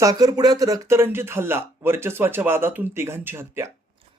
साखरपुड्यात रक्तरंजित हल्ला वर्चस्वाच्या वादातून तिघांची हत्या.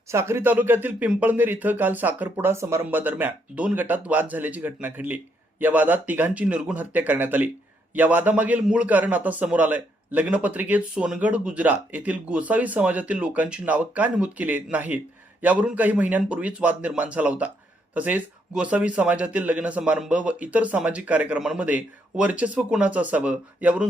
साक्री तालुक्यातील पिंपळनेर इथं काल साखरपुडा समारंभादरम्यान दोन गटात वाद झाल्याची घटना घडली. या वादात तिघांची निर्गुण हत्या करण्यात आली. या वादामागील मूळ कारण आता समोर आलंय. लग्नपत्रिकेत सोनगड गुजरात येथील गोसावी समाजातील लोकांची नावं का नमूद केली नाहीत. यावरून काही महिन्यांपूर्वीच वाद निर्माण झाला होता. तसेच गोसावी समाजातील लग्न समारंभ व इतर सामाजिक कार्यक्रमांमध्ये वर्चस्व कोणाचं असावं? यावरून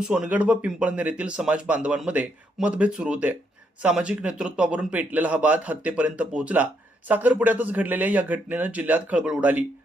सोनगड व पिंपळनेर येथील समाज बांधवांमध्ये मतभेद सुरू होते. सामाजिक नेतृत्वावरून पेटलेला हा वाद हत्येपर्यंत पोहोचला. साखरपुड्यातच घडलेल्या या घटनेनं जिल्ह्यात खळबळ उडाली.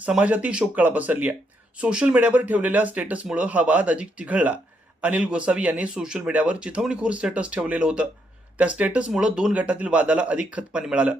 समाजातील शोककळा पसरली आहे. सोशल मीडियावर ठेवलेल्या स्टेटसमुळे हा वाद अधिक चिघळला. अनिल गोसावी यांनी सोशल मीडियावर चिथवणीखोर स्टेटस ठेवलेलं होतं. त्या स्टेटसमुळे दोन गटातील वादाला अधिक खतपाणी मिळालं.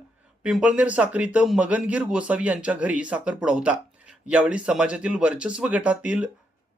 पिंपळनेर साखर इथं मगनगीर गोसावी यांच्या घरी साखरपुडा होता. यावेळी समाजातील वर्चस्व गटातील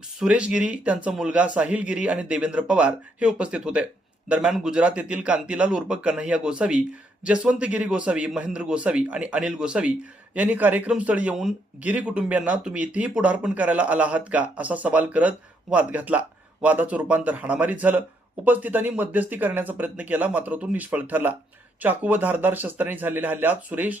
सुरेश गिरी त्यांचा मुलगा साहिल गिरी आणि देवेंद्र पवार हे उपस्थित होते. दरम्यान गुजरात येथील कांतीलाल उर्फ कन्हैया गोसावी जसवंत गिरी गोसावी महेंद्र गोसावी आणि अनिल गोसावी यांनी कार्यक्रमस्थळी येऊन गिरी कुटुंबियांना तुम्ही इथेही पुढारपण करायला आला आहात का? असा सवाल करत वाद घातला. वादाचं रूपांतर हाणामारीत झालं. उपस्थितांनी मध्यस्थी करण्याचा प्रयत्न केला मात्र तो निष्फळ ठरला. चाकू व धारदार शस्त्रांनी झालेल्या हल्ल्यात सुरेश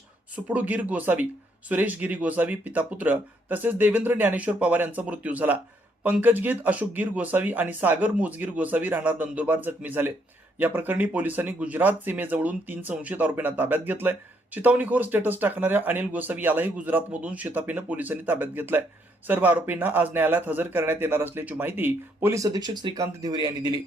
सुपडूगिर गोसावी सुरेश गिरी गोसावी पिता पुत्र तसेच देवेंद्र ज्ञानेश्वर पवार यांचा मृत्यू झाला. पंकज गीत अशोक गिर गोसावी आणि सागर मोजगीर गोसावी राहणार नंदुरबार जखमी झाले. या प्रकरणी पोलिसांनी गुजरात सीमेजवळून तीन संशयित आरोपींना ताब्यात घेतलंय. चितावणीखोर स्टेटस टाकणाऱ्या अनिल गोसावी यालाही गुजरातमधून शेतापीनं पोलिसांनी ताब्यात घेतलंय. सर्व आरोपींना आज न्यायालयात हजर करण्यात येणार असल्याची माहिती पोलीस अधीक्षक श्रीकांत धिवरे यांनी दिली.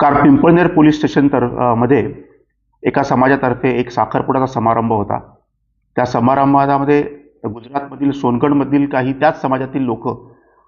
कार पिंपळनेर पोलीस स्टेशन तर मध्ये एका समाजातर्फे एक साखरपुड्याचा समारंभ होता. त्या समारंभामध्ये गुजरातमधील सोनगडमधील काही त्याच समाजातील लोक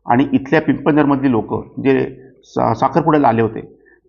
आणि इथल्या पिंपळनेरमधील लोक जे सा साखरपुड्याला आले होते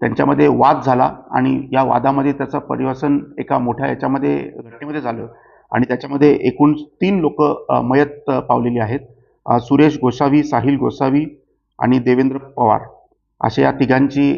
त्यांच्यामध्ये वाद झाला आणि या वादामध्ये त्याचं परिवर्तन एका मोठ्या याच्यामध्ये घटनेमध्ये झालं. आणि त्याच्यामध्ये एकूण तीन लोक मयत पावलेली आहेत. सुरेश गोसावी साहिल गोसावी आणि देवेंद्र पवार. अशा या तिघांची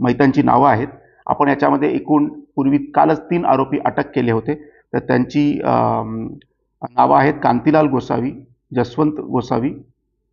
मैतांची नावं आहेत. आपण याच्यामध्ये एकूण पूर्वी कालच तीन आरोपी अटक केले होते. तर त्यांची नावं आहेत कांतीलाल गोसावी जसवंत गोसावी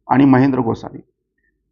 आणि महेंद्र गोसावी.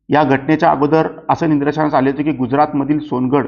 या घटनेच्या अगोदर असं निदर्शनास आले होते की गुजरातमधील सोनगड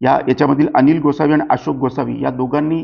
या याच्यामधील अनिल गोसावी आणि अशोक गोसावी या दोघांनी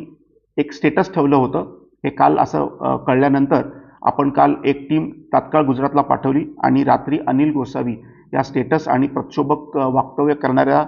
एक स्टेटस ठेवलं होतं. हे काल असं कळल्यानंतर आपण काल एक टीम तात्काळ गुजरातला पाठवली आणि रात्री अनिल गोसावी या स्टेटस आणि प्रक्षोभक वक्तव्य करणाऱ्या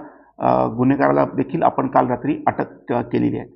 गुन्हेगाराला देखील आपण काल रात्री अटक केलेली आहे.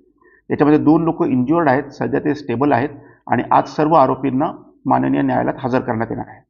याच्यामध्ये दोन लोक इंज्युअर्ड आहेत सध्या ते स्टेबल आहेत आणि आज सर्व आरोपींना माननीय न्यायालयात हजर करण्यात येणार आहे.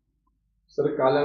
सर काल